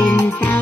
Tình.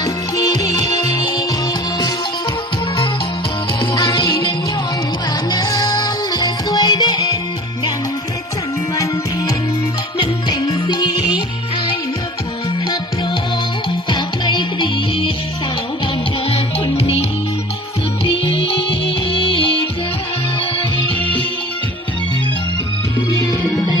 Yeah.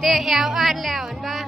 เต้แอลอันแล้วเห็นปะ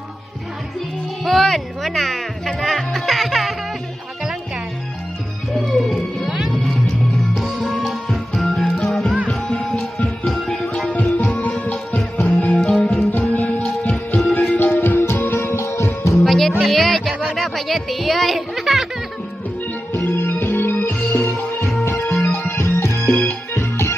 เพื่อนหัวหน้าคณะ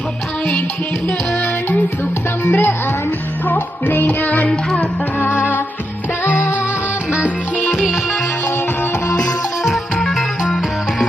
พบไอคืนนั้นสุขสำราญพบในงานผ้าป่าสามัคคี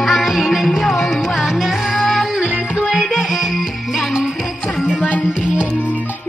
ไอนั้นยงว่างามและสวยเด่นดังพระจันทร์วันเพ็ญ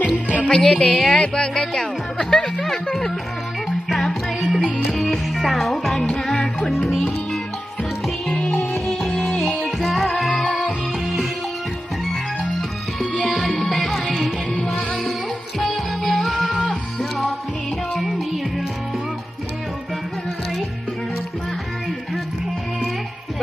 นั้นเป็น ไปเยเด้เบิ่งได้เจ้า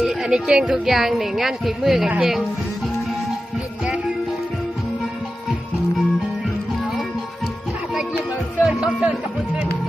นี้อันนี้เก่งทุกอย่างนี่งานฝีมือกับเก่งกินได้อาถ้าจะกินเอาเชิญต้องเชิญกับคนเชิญ